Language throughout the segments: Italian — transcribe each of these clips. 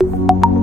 Thank you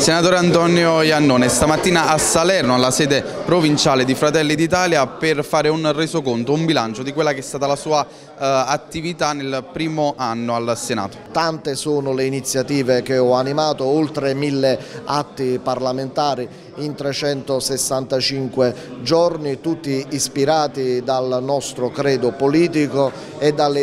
Senatore Antonio Iannone, stamattina a Salerno, alla sede provinciale di Fratelli d'Italia, per fare un resoconto, un bilancio di quella che è stata la sua uh, attività nel primo anno al Senato. Tante sono le iniziative che ho animato, oltre mille atti parlamentari in 365 giorni, tutti ispirati dal nostro credo politico e dalle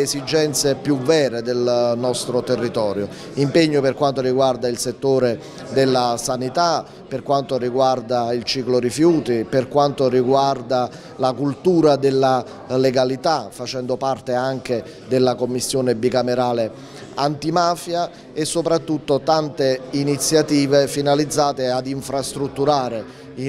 esigenze più vere del nostro territorio. Impegno per quanto riguarda il settore della sanità, per quanto riguarda il ciclo rifiuti, per quanto riguarda la cultura della legalità, facendo parte anche della commissione bicamerale antimafia e soprattutto tante iniziative finalizzate ad infrastrutturare i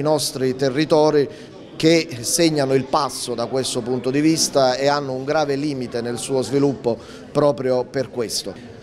nostri territori che segnano il passo da questo punto di vista e hanno un grave limite nel suo sviluppo proprio per questo.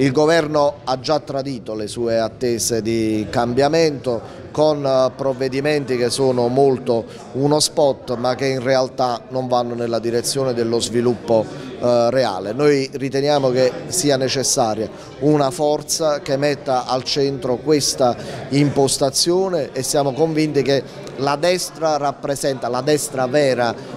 Il governo ha già tradito le sue attese di cambiamento con eh, provvedimenti che sono molto uno spot ma che in realtà non vanno nella direzione dello sviluppo eh, reale. Noi riteniamo che sia necessaria una forza che metta al centro questa impostazione e siamo convinti che la destra rappresenta, la destra vera,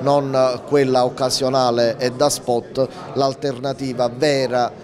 non quella occasionale e da spot, l'alternativa vera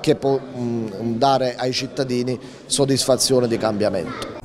che può mm, dare ai cittadini soddisfazione di cambiamento.